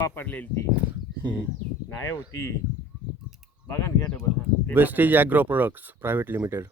वापरलेली ती. नाही होती बघा ना घ्या डबल हा wastage agro products private limited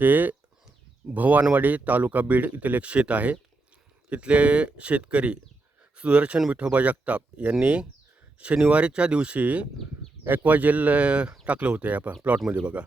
हे भवानवाडी तालुका बीड इथले एक शेत आहे. तिथले शेतकरी सुदर्शन विठोबा जगताप यांनी शनिवारीच्या दिवशी ॲक्वाजेल टाकलं होतं या प्लॉटमध्ये बघा.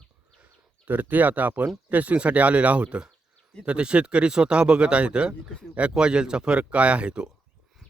तर ते आता आपण टेस्टिंगसाठी आलेलं आहोत. तर ते शेतकरी स्वतः बघत आहेत ॲक्वाजेलचा फरक काय आहे तो.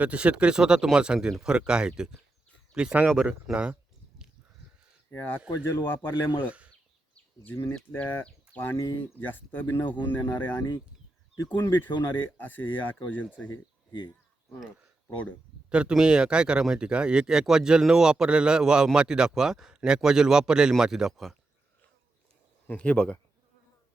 तर ते शेतकरी स्वतः तुम्हाला सांगतील फरक काय आहे ते. प्लीज सांगा बरं ना या अक्वाजेल वापरल्यामुळं जमिनीतल्या पाणी जास्त बी न होऊन देणारे आणि टिकून बी ठेवणारे असे हे अक्वाजेलचं हे हे. प्रॉडक्ट तर तुम्ही काय करा माहिती का? एक ॲक्वाजेल न वापरलेला वा माती दाखवा आणि ॲक्वाजेल वापरलेली माती दाखवा. हं, बघा.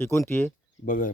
ही कोणती आहे? बघा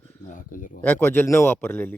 ॲक्वाजेल न वापरलेली.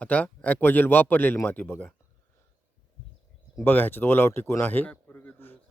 आता ॲक्वाजेल वापरलेली माती बघा. बघा ह्याच्यात ओलाव टिकून आहे.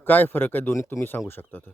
काय फरक आहे दोन्ही तुम्ही सांगू शकता तर.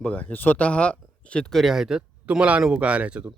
बघा हे स्वतः शेतकरी आहेत. तुम्हाला अनुभव काय आला ह्याच्यातून?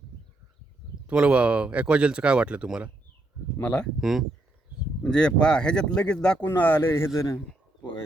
तुम्हाला ॲक्वाजेलचं काय वाटलं तुम्हाला? मला? म्हणजे पा ह्याच्यात लगेच दाखवून आलं हे जण.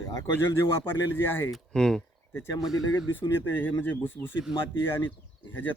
अक्वाजेल जे वापरलेले जे आहे हं, त्याच्यामध्ये लगेच दिसून येतं हे म्हणजे भुसभुशीत माती आणि ह्याच्यात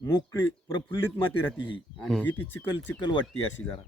मोकळी प्रफुल्लित माती राहते ही. आणि. ही ती चिकल चिकल वाटते अशी जरा.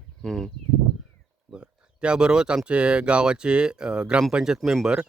बरं. त्याबरोबरच आमचे गावाचे अ, ग्रामपंचायत मेंबर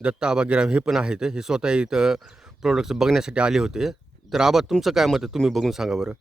दत्ता आबागिराम हे पण आहेत. हे स्वतः इथं प्रोडक्ट्स बघण्यासाठी आले होते. तर आबा तुमचं काय मत आहे? तुम्ही बघून सांगा बरं.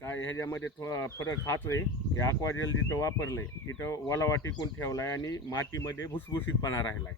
काय ह्याच्यामध्ये थोडा फरक हाच आहे की अक्वाजेल जिथं वापरलंय तिथं ओलावा टिकून ठेवलाय आणि मातीमध्ये भुसभुशीतपणा राहिलाय.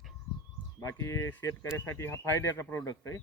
बाकी शेतकऱ्यासाठी हा फायद्याचा प्रोडक्ट आहे.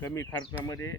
कमी खर्चामध्ये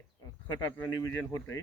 खताचं नियोजन होतं आहे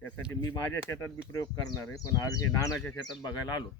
त्यासाठी मी माझ्या शेतात बी प्रयोग करणार आहे पण आज हे नानाच्या शेतात बघायला आलो.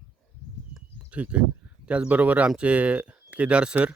ठीक आहे. त्याचबरोबर आमचे केदार सर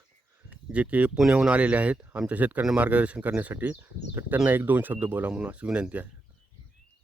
जे की पुण्याहून आलेले आहेत आमच्या शेतकऱ्यांना मार्गदर्शन करण्यासाठी तर त्यांना एक दोन शब्द बोला म्हणून अशी विनंती आहे.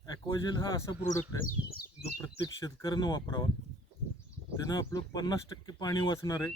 ॲक्वाजेल हा असा प्रोडक्ट आहे जो प्रत्येक शेतकऱ्यानं वापरावा. त्यानं आपलं पन्नास टक्के पाणी वाचणार आहे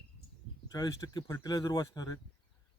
चाळीस टक्के फर्टिलायझर वाचणार आहे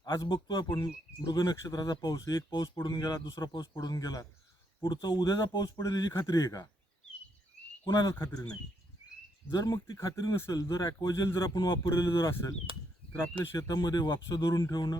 आज बघतो आपण मृग नक्षत्राचा पाऊस एक पाऊस पडून गेला दुसरा पाऊस पडून गेला. पुढचा उद्याचा पाऊस पडेल याची खात्री आहे का? कोणालाच खात्री नाही. जर मग ती खात्री नसेल जर ॲक्वाजेल जर आपण वापरलेलं जर असेल तर आपल्या शेतामध्ये वापसा धरून ठेवणं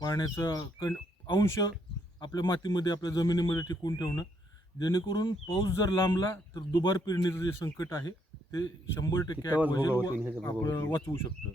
पाण्याचा कण अंश आपल्या मातीमध्ये आपल्या जमिनीमध्ये टिकून ठेवणं जेणेकरून पाऊस जर लांबला तर दुबार पेरणीचं जे संकट आहे ते शंभर टक्के भोगावं भोगावं लागेल. वाचवू शकतं.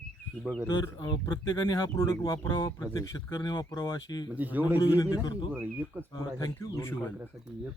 तर अ, प्रत्येकाने हा प्रोडक्ट वापरावा प्रत्येक शेतकऱ्याने वापरावा अशी म्हणजे नम्र विनंती करतो. एकच अं, thank you, wish you well.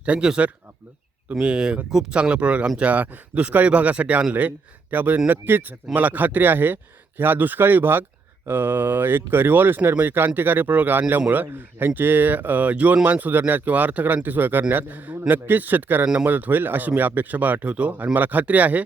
Thank you, sir. आपलं. तुम्ही खूप चांगलं प्रोडक्ट आमच्या दुष्काळी भागासाठी आणलं आहे त्याबद्दल नक्कीच मला खात्री आहे. की हा दुष्काळी भाग एक रिव्हॉल्युशनरी म्हणजे क्रांतिकारी प्रोडक्ट आणल्यामुळं ह्यांचे जीवनमान सुधारण्यात किंवा अर्थक्रांती सोय करण्यात नक्कीच शेतकऱ्यांना मदत होईल अशी मी अपेक्षा बा ठेवतो. आणि मला खात्री आहे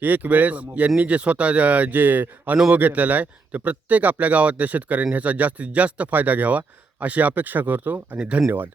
की एक वेळेस यांनी जे स्वतः ज- जे अनुभव घेतलेला आहे ते प्रत्येक आपल्या गावातल्या शेतकऱ्यांनी ह्याचा जास्तीत जास्त फायदा घ्यावा अशी अपेक्षा करतो. आणि धन्यवाद.